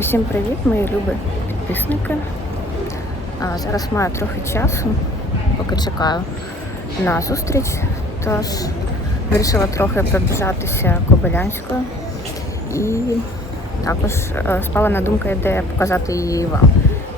Усім привіт, мої любі підписники. А, зараз маю трохи часу, поки чекаю на зустріч. Тож вирішила трохи пробіжатися Кобилянською. І також е, спала на думка ідея показати її вам.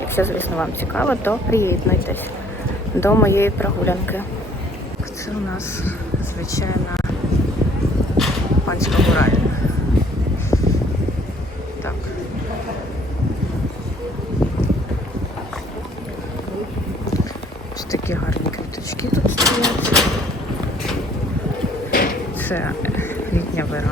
Якщо, звісно, вам цікаво, то приєднуйтесь до моєї прогулянки. Це у нас звичайна панська гуральня.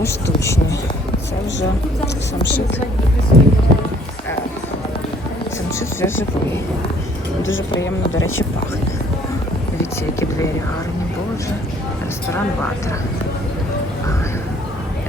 Не штучні. Це вже самшит. Самшит вже живий. Дуже приємно, до речі, пахне. Дивіться, які двері гарні, боже. Ресторан Ватра.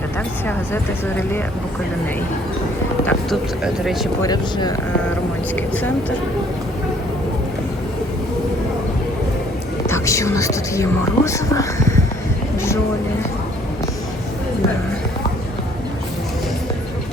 Редакція газети Зорелі Буковіней. Так, тут, до речі, поряд вже е, Румунський центр. Так, що у нас тут є морозиво, Джолі.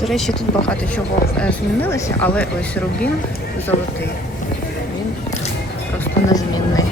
До речі, тут багато чого е, змінилося, але ось рубін золотий. Він просто незмінний.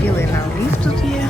Білий налив тут є.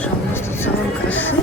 Що у нас тут салон краси?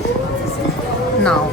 Нау.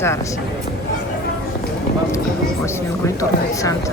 Зараз. Ось він культурний центр.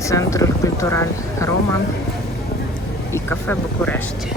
Центр культураль Роман і кафе Букурешті.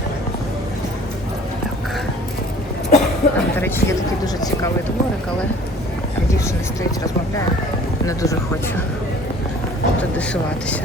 Там, до речі, є такий дуже цікавий дворик, але дівчина стоїть, розмовляє. Не дуже хочу туди суватися.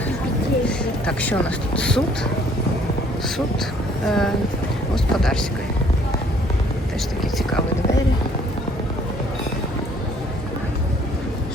Так, що у нас тут? Суд. Суд е, господарський. Теж такі цікаві двері.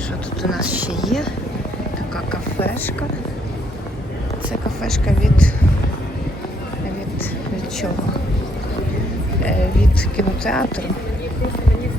Що тут у нас ще є? Така кафешка. Це кафешка від, від, від чого? Від кінотеатру,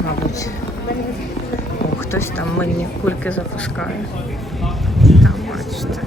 мабуть. О, хтось там мильні кульки запускає. Там, бачите.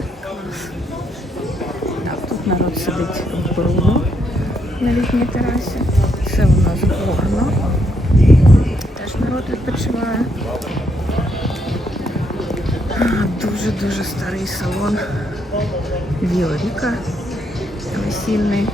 Так, тут народ сидить в бруну на літній терасі. Це у нас горно. Теж народ відпочиває. Дуже-дуже старий салон. Віоріка весільний.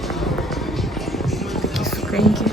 Такі сукенькі.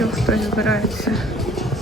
Якщо хтось збирається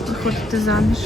виходити заміж,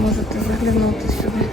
можете заглянути сюди.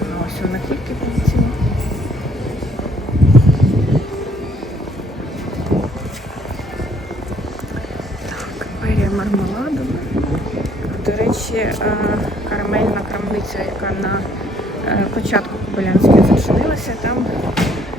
Ага, ось вона тільки полетіла. Так, перія мармеладу. До речі, е, карамельна крамниця, яка на е, початку Кобилянської зачинилася, там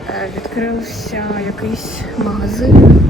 е, відкрився якийсь магазин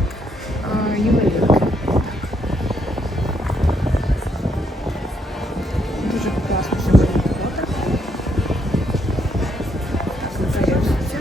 Дуже класно сьогодні погода. Так, вибираю взуття.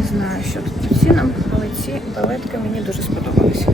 Не знаю, що тут по цінам, але ці балетки мені дуже сподобалися.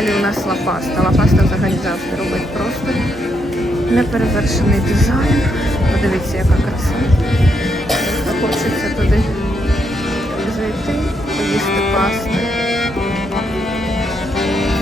Далі у нас лапаста. Лапаста взагалі завжди робить просто неперевершений дизайн. Подивіться, яка краса. Хочеться туди зайти, поїсти пасти.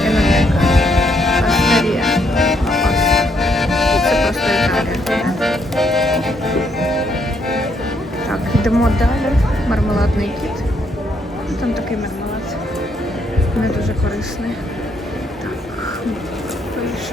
Кінотека. Пастерія. Лапаста. Це просто Італія. Так, йдемо далі. Мармеладний кіт. Там такий мармелад. Не дуже корисний.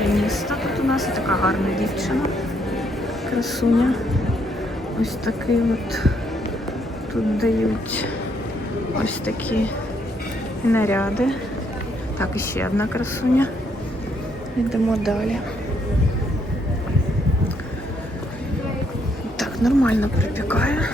Місто тут у нас така гарна дівчина. Красуня. Ось такий от тут дають ось такі наряди. Так, і ще одна красуня. Йдемо далі. Так, нормально припікає.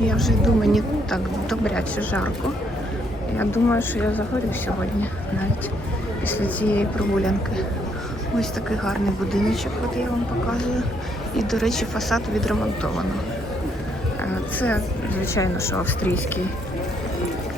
Я вже йду, мені так добряче жарко. Я думаю, що я загорю сьогодні, навіть після цієї прогулянки. Ось такий гарний будиночок, от я вам показую. І, до речі, фасад відремонтовано. Е, Це, звичайно, що австрійський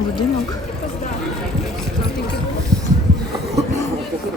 будинок.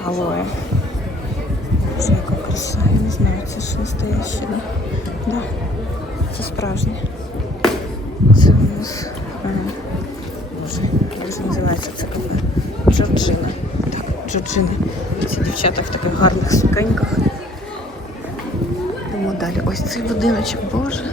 Алоє. Боже, яка краса, я не знаю, це ж настояще, да? Да, це справжнє. Це у нас. Боже, як називається це кафе? Джорджина. Так, Джорджини. Ці дівчата в таких гарних сукеньках. Йдемо далі. Ось цей будиночок, боже.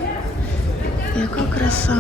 Яка краса.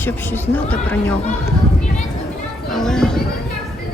Щоб щось знати про нього. Але,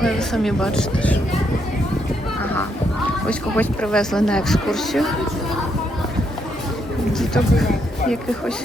ви самі бачите, що. Ага. Ось когось привезли на екскурсію. Діток якихось,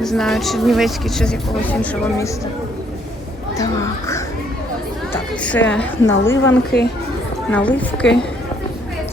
не знаю, Чернівецький чи з якогось іншого міста. Так. Так, це наливанки, наливки.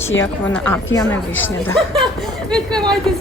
Чи як вона? А, п'яна вишня, так. Відкривайте.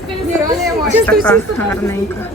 Ось така гарненька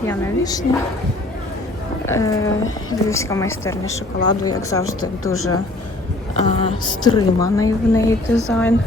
п'яна вишня. Е, Львівська майстерня шоколаду, як завжди, дуже е, стриманий в неї дизайн.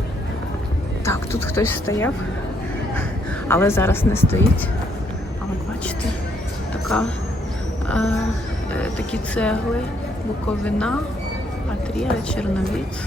Так, тут хтось стояв, але зараз не стоїть. А от бачите, така, е, е, такі цегли, Буковина, Патрія, Черновіць.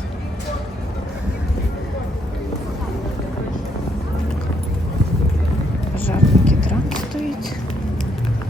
Пожарний трак стоїть.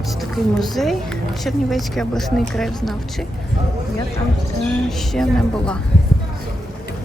Ось такий музей Чернівецький обласний краєзнавчий. Я там е, ще не була.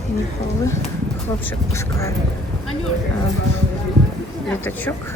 Ніколи. Хлопчик пускає е, літачок.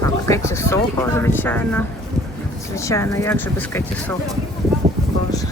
Так, Кеті Сохо, звичайно. Звичайно, як же без Кеті Сохо? Боже.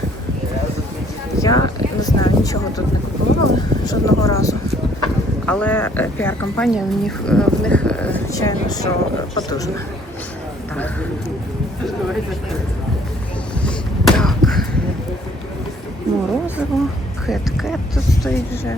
Я не знаю, нічого тут не купувала жодного разу. Але е, піар-компанія в них, е, в них е, звичайно, що потужна. Так. Так. Морозиво, хет-кет тут стоїть вже.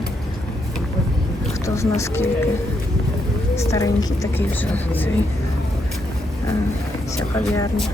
Хто з нас скільки. Старенький такий вже цей. Ця кав'ярня.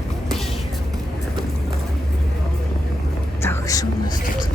Що у нас тут?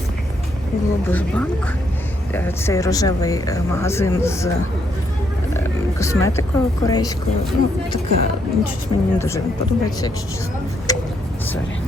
Глобусбанк. Е, Цей рожевий е, магазин з е, косметикою корейською. Ну, таке, нічого мені не дуже не подобається, якщо чесно. Сорі.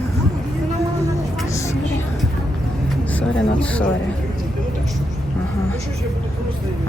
Сорі. Not сорі. Ага.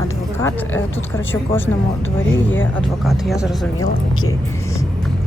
Адвокат. Тут, коротше, у кожному дворі є адвокат. Я зрозуміла. Окей.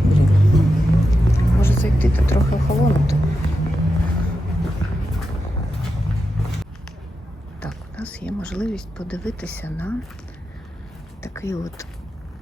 Блін. Може зайти та трохи охолонути. Так, у нас є можливість подивитися на такий от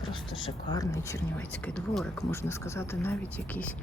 просто шикарний чернівецький дворик. Можна сказати, навіть якийсь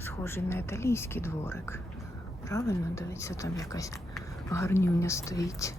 схожий на італійський дворик. Правильно, дивіться, там якась гарнюня стоїть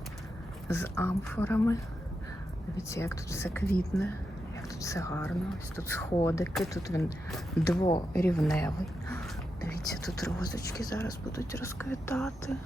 з амфорами. Дивіться, як тут все квітне, як тут все гарно. Ось тут сходики, тут він дворівневий. Дивіться, тут розочки зараз будуть розквітати.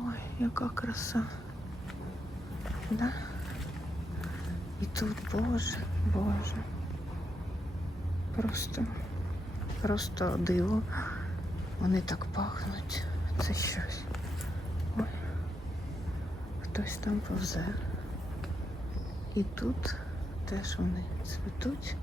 Ой, яка краса. Да? І тут, боже, боже. Просто, просто диво. Вони так пахнуть. Це щось. Ой. Хтось там повзе. І тут теж вони цвітуть.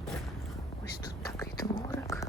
Ось тут такий дворик.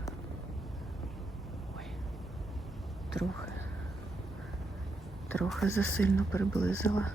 Ой. Трохи. Трохи засильно приблизила.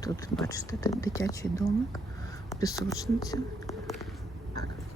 Тут, бачите, дитячий домик, пісочниця.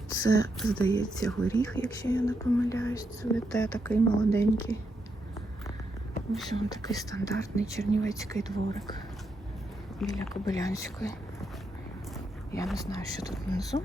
Це, здається, горіх, якщо я не помиляюсь. Цвіте такий молоденький. Ось він такий стандартний чернівецький дворик біля Кобилянської. Я не знаю, що тут внизу.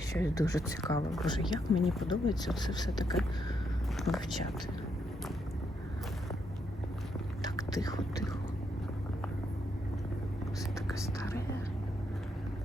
Щось дуже цікаве. Боже, як мені подобається це все таке вивчати. Так, тихо, тихо. Все таке старе.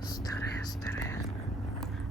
Старе, старе.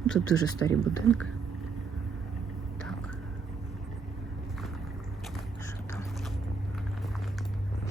Тут дуже старі будинки. Так. Що там?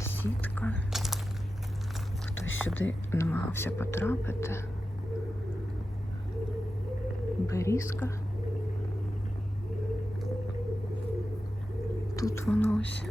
Сітка. Хтось сюди намагався потрапити. різка. Тут воно ось,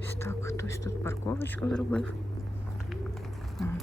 ось так хтось тут парковочку зробив.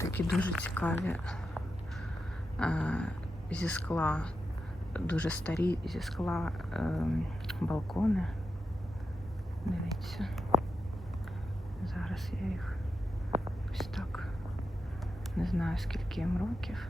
Такі дуже цікаві е, зі скла, дуже старі зі скла е, балкони. Дивіться. Зараз я їх ось так. Не знаю скільки їм років,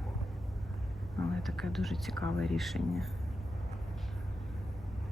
але таке дуже цікаве рішення.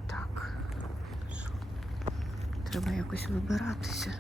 Так. Що? Треба якось вибиратися.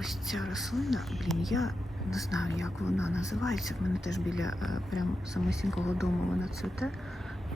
Ось ця рослина, блін, я не знаю, як вона називається. В мене теж біля е, прям самісінького дому вона цвіте.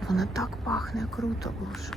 Вона так пахне круто, боже.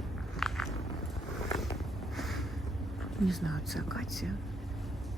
Не знаю, це акація.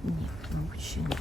Ні, мабуть, ще ні.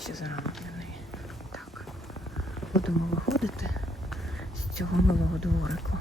Ще зарано для неї. Так. Будемо виходити з цього милого дворику.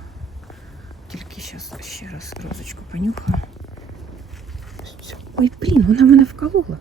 Тільки зараз ще раз розочку понюхаю. Ой, блін, вона мене вколола.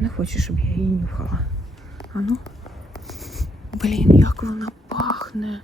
Не хоче, щоб я її нюхала. А ну. Блін, як вона пахне.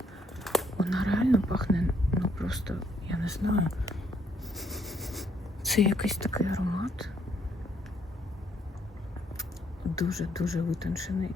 Вона реально пахне, ну просто, я не знаю. Це якийсь такий аромат. Дуже-дуже витончений.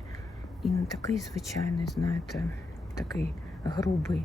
І не такий звичайний, знаєте, такий грубий,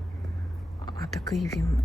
а такий він.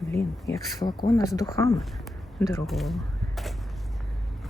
Блін, як з флакона з духами дорогого.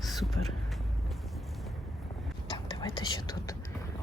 Супер. Так, давайте ще тут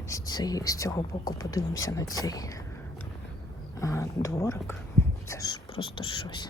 з, цієї, з цього боку подивимося на цей а, дворик. Це ж просто щось.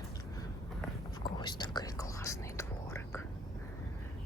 В когось такий класний дворик.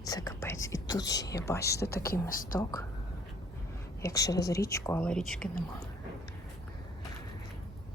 Це капець. І тут ще є, бачите, такий місток, як через річку, але річки нема.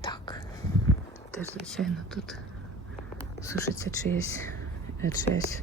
Так. Теж, звичайно, тут сушиться чиїсь, е, чиїсь,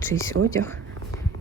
чийсь одяг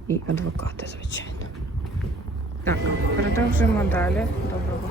і адвокати, звичайно. Так, продовжуємо далі. Доброго.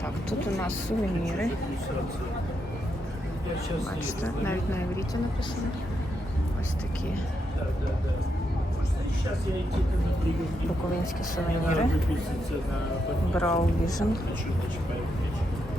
Так, тут у нас сувеніри. Бачите, навіть на івріті написано. Ось такі буковинські сувеніри. Брау Vision.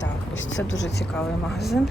Так, ось це дуже цікавий магазин.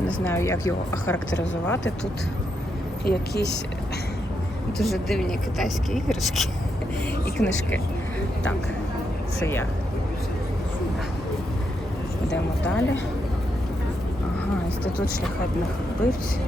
Не знаю, як його охарактеризувати. Тут якісь дуже дивні китайські іграшки і книжки. Так, це я. Йдемо далі. Ага, інститут шляхетних вбивців.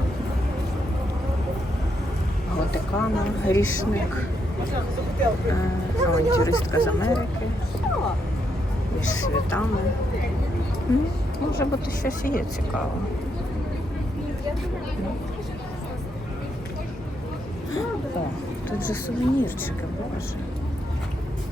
Готикана, грішник, е, авантюристка з Америки, між світами. Може бути щось і є цікаво. Тут же сувенірчики, боже.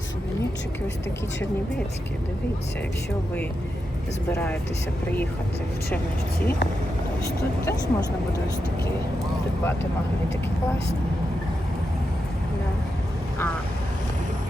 Сувенірчики ось такі чернівецькі. Дивіться, якщо ви збираєтеся приїхати в Чернівці, ось тут теж можна буде ось такі придбати магнитики класні. Да. А,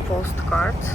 посткарт.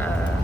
Е,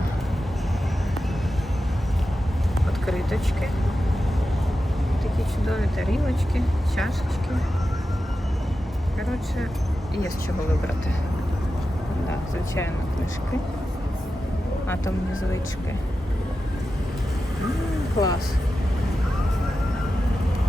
Откриточки. Такі чудові тарілочки, чашечки. Коротше, є з чого вибрати. Да, звичайно, книжки. Атомні звички. М, Клас.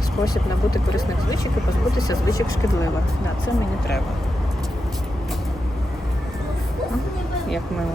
Спосіб набути корисних звичок і позбутися звичок шкідливих. Да, це мені треба. Як мило.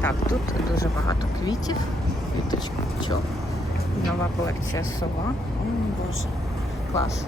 Так, тут дуже багато квітів. Квіточки, чого? Нова колекція сова. О, боже. Клас.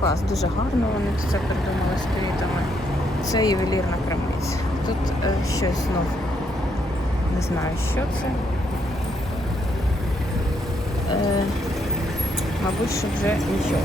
Клас, дуже гарно вони це придумали з квітами. Це ювелірна крамниця. Тут е, щось знов. Не знаю, що це. Е, мабуть, що вже нічого.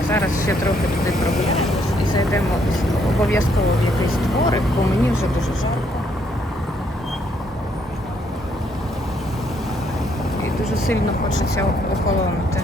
А зараз ще трохи туди прогуляємось і зайдемо обов'язково в якийсь дворик, бо мені вже дуже жарко. І дуже сильно хочеться охолонути.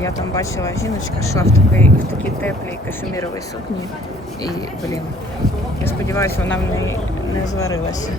Я там бачила, жіночка йшла в такій, в такій теплій кашеміровій сукні. І, блін, я сподіваюся, вона в неї не зварилася.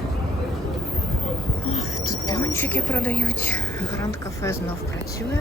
Тут піончики продають. Гранд кафе знов працює,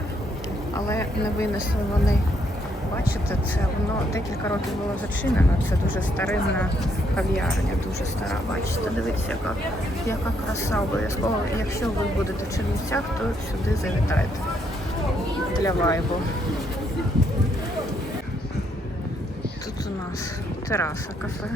але не винесли вони бачите, це воно декілька років було зачинено. Це дуже старинна кав'ярня, дуже стара. Бачите, дивіться, яка, яка краса обов'язково. Якщо ви будете в Чернівцях, то сюди завітайте для вайбу. Тут у нас тераса кафе,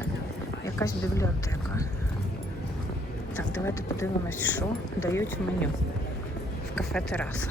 якась бібліотека. Так, давайте подивимось, що дають в меню в кафе Тераса.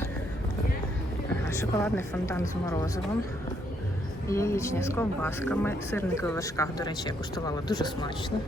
Шоколадний фонтан з морозивом, яєчня з ковбасками, сирники у вершках, до речі, я куштувала дуже смачно.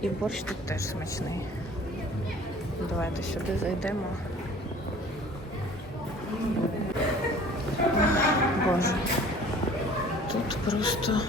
І борщ тут теж смачний. Давайте сюди зайдемо. Боже, тут просто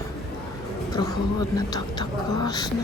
прохолодно, так, так класно.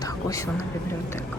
Так, ось вона бібліотека.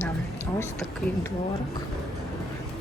Да. Ось такий дворик.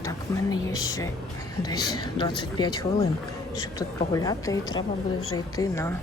Так, в мене є ще десь 25 хвилин, щоб тут погуляти, і треба буде вже йти на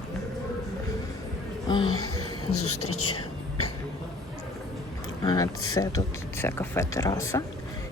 зустріч. Це тут це кафе Тераса.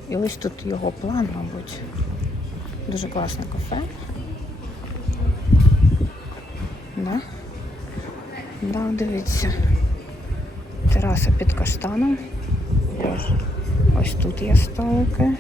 І ось тут його план, мабуть. Дуже класне кафе. Да? Да, дивіться. Тераса під каштаном. Ось тут є столики.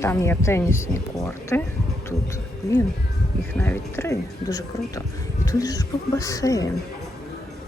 Там є тенісні корти. Тут, блін, їх навіть три. Дуже круто. І тут ж був басейн.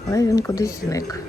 Але він кудись зник.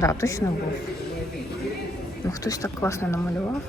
Да, точно був. Ну, хтось так класно намалював.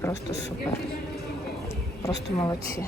Просто супер. Просто молодці.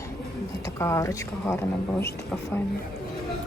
І така арочка гарна, боже, така файна.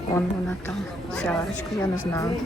Вон вона там. Ця арочка, я не знаю.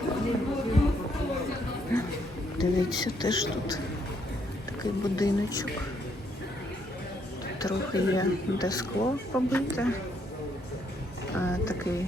Дивіться, теж тут такий будиночок. Трохи є де скло побите. Такий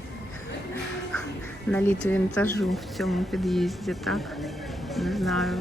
наліт вінтажу в цьому під'їзді, так? Не знаю.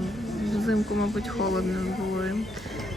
Взимку, мабуть, холодно було.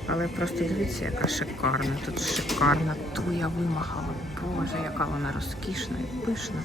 Але просто дивіться, яка шикарна. Тут шикарна туя вимахала. Боже, яка вона розкішна і пишна.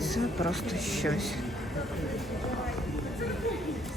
Це просто щось.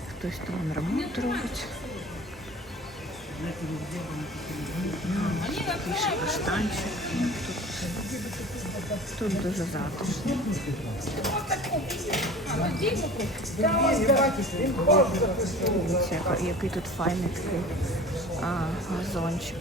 Хтось там ремонт робить. Каштанчик. Тут, тут дуже затишно. Який тут файний такий а, газончик.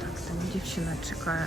Так, там дівчина чекає,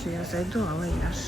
що я зайду, але я ж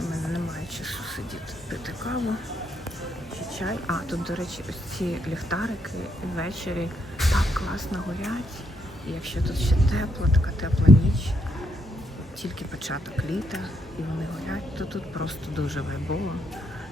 у мене немає часу сидіти пити каву чи чай. А, тут, до речі, ось ці ліхтарики ввечері так класно горять. І якщо тут ще тепло, така тепла ніч, тільки початок літа, і вони горять, то тут просто дуже вайбово.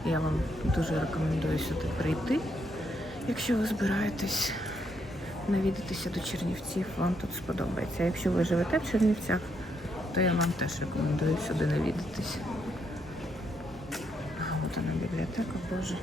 Я вам дуже рекомендую сюди прийти. Якщо ви збираєтесь навідатися до Чернівців, вам тут сподобається. А якщо ви живете в Чернівцях, то я вам теж рекомендую сюди навідатись. А, от боже.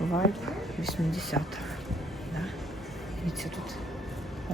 Вайб 80-х. Да? Дивіться тут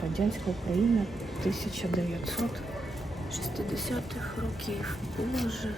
Радянська Україна 1960-х років. Боже.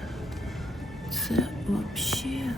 Це взагалі.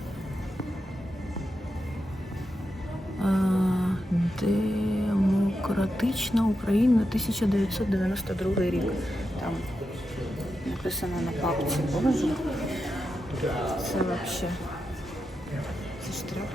Демократична Україна 1992 рік. Там написано на папці. Боже. Це взагалі. Це ж треба.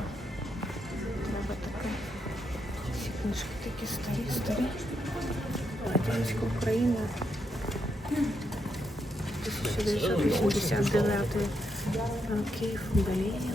Треба таке. Ці такі старі, старі. Радянська Україна. 1989 років. Блін.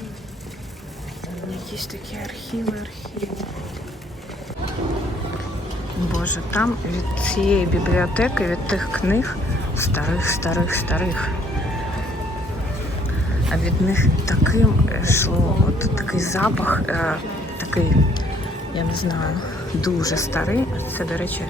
Якісь такі архіви, архіви. Боже, там від цієї бібліотеки, від тих книг старих, старих, старих. А від них таким йшло от такий запах, е, такий, я не знаю, дуже старий. Це, до речі,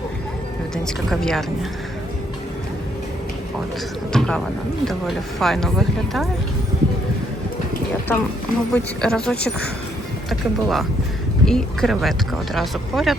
віденська кав'ярня. От, така вона ну, доволі файно виглядає. Я там, мабуть, разочок таки була. І креветка одразу поряд.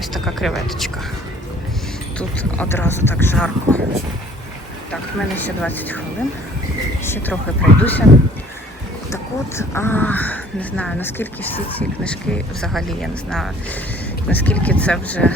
Ось така креветочка. Тут одразу так жарко. Так, в мене ще 20 хвилин. Ще трохи пройдуся. Так от, а, не знаю, наскільки всі ці книжки взагалі, я не знаю, наскільки це вже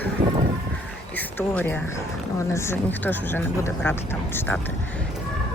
історія. Вони ж ніхто ж вже не буде брати там читати.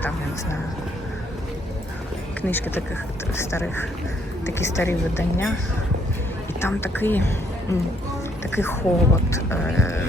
Там, я не знаю, книжки таких старих, такі старі видання. І там такий, такий холод, е,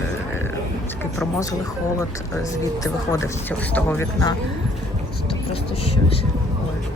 такий промозглий холод е, звідти виходив з, з того вікна. Це просто щось. Ой.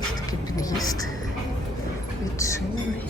Ось такий під'їзд відчинений.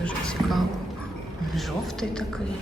Дуже цікаво. Жовтий такий.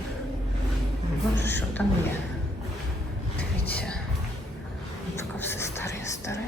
Боже, що там є? Дивіться. Ну, Таке все старе, старе.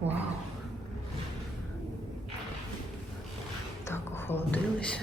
Вау. Так, охолодилися.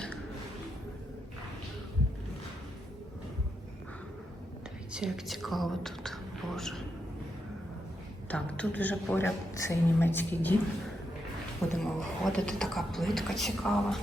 Дивіться, як цікаво тут. Так, тут вже поряд цей німецький дім. Будемо виходити. Така плитка цікава.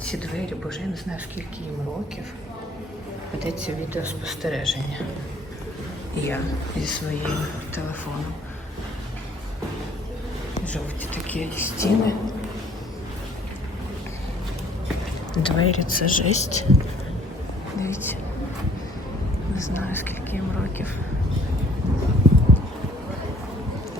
Ці двері, боже, я не знаю, скільки їм років. Ведеться відеоспостереження. Я зі своїм телефоном. Жовті такі стіни. Двері це жесть. Дивіться. Не знаю, скільки їм років.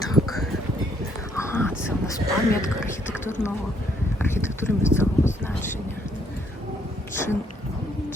Так. Ага, це у нас пам'ятка архітектурного архітектури місцевого значення. Чин,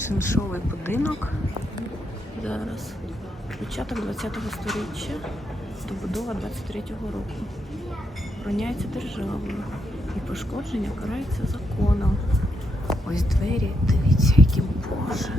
чиншовий будинок. Зараз. Початок 20-го сторіччя. Добудова 23-го року. Охороняється державою. І пошкодження карається законом. Ось двері, дивіться, які боже.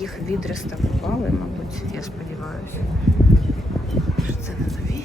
Їх відреставрували, мабуть, я сподіваюся. Що це не нові?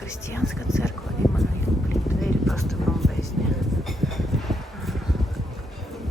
Християнська церква Іммануїл. Блін, двері просто бомбезні.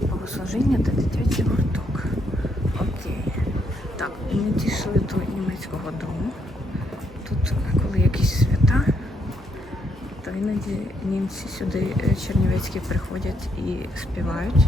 Богослужіння та дитячий гурток. Окей. Так, ми дійшли до дому. Тут, коли якісь свята, то іноді німці сюди е, чернівецькі приходять і співають.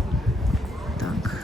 Так.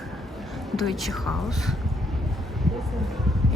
Deutsche Haus.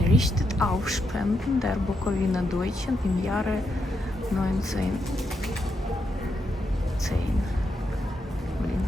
Errichtet auf Spenden der Bukowina Deutschen im Jahre 1910. Блін.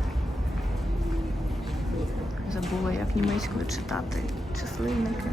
Забула, як німецькою читати числівники.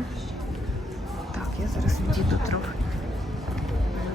Я зараз відійду трохи.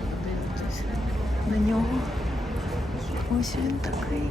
Подивитися на нього. Ось він такий.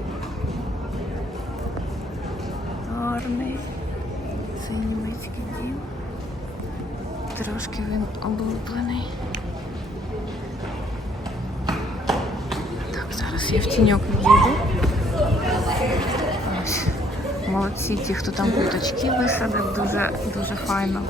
Гарний. Це німецький дім. Трошки він облуплений. Так, зараз я в тіньок відійду. Ось. Молодці ті, хто там квіточки висадив, дуже, дуже файно.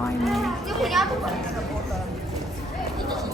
Файний.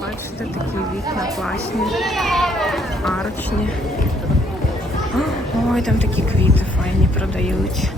Бачите, такі вікна класні, арочні. Ой, там такі квіти файні продають.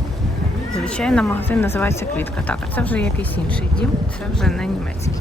Звичайно, магазин називається Квітка. Так, а це вже якийсь інший дім, це вже не німецький.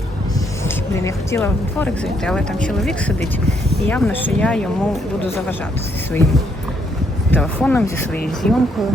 Блін, я хотіла в дворик зайти, але там чоловік сидить, і явно, що я йому буду заважати зі своїм телефоном, зі своєю зйомкою.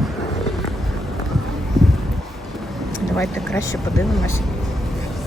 Давайте краще подивимось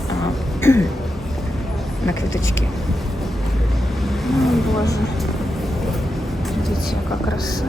а, на квіточки. О, Боже. Дивіться, яка краса.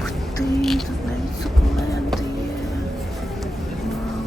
Ух ти, тут навіть сукуленти є. Вау.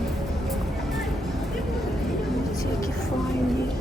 Дивіться, які файні.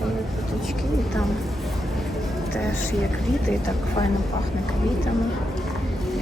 Були квіточки і там теж є квіти і так файно пахне квітами.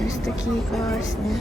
Ось такі класні.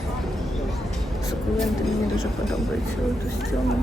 Сукуленти мені дуже подобаються ось цьому.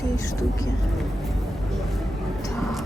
Цієї штуки. Так.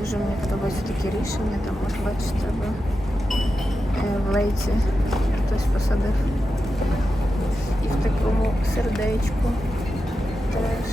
Дуже мені подобаються такі рішення. Там, от бачите, е, в лейці хтось посадив. І в такому сердечку теж.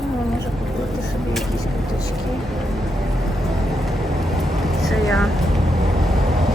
Ну, може купити собі якісь квіточки. Це я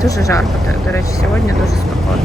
дуже жарко, до- речі, сьогодні дуже спокійно.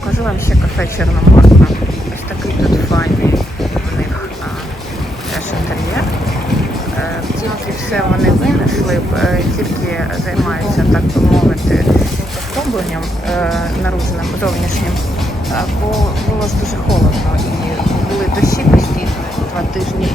Покажу вам ще кафе Чорноморська. Ось такий тут файний у них а, теж інтер'єр. Е, і все вони винесли, е, тільки займаються, так би мовити, оздобленням е, наружним, зовнішнім, бо було ж дуже холодно і були дощі постійно два тижні.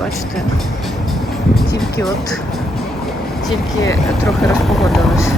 Бачите, тільки от тільки трохи розпогодилось.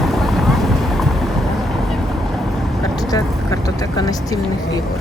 Картотека, картотека настільних ігор.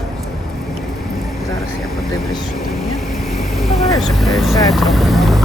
Зараз я подивлюсь, що там є. Давай вже приїжджає трохи.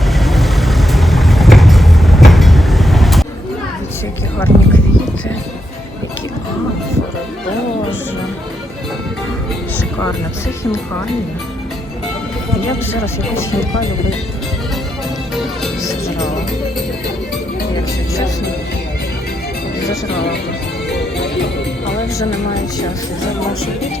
Наші.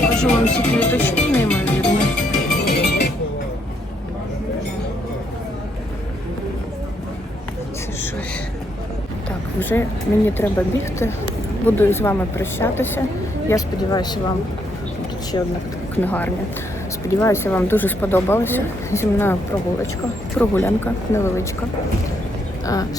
Покажу вам ці квіточки неймовірні. Це щось. Так, вже мені треба бігти. Буду з вами прощатися. Я сподіваюся, вам тут ще одна книгарня. Сподіваюся, вам дуже сподобалося. Зі мною прогулочка, прогулянка невеличка,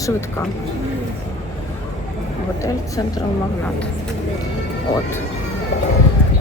швидка. Готель Централ Магнат. От.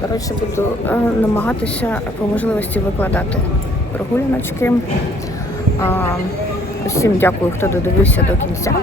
Коротше, буду е, намагатися по можливості викладати прогуляночки. Усім дякую, хто додивився до кінця.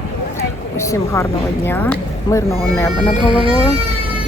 Усім гарного дня, мирного неба над головою.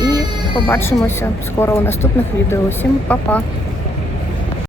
І побачимося скоро у наступних відео. Усім па-па!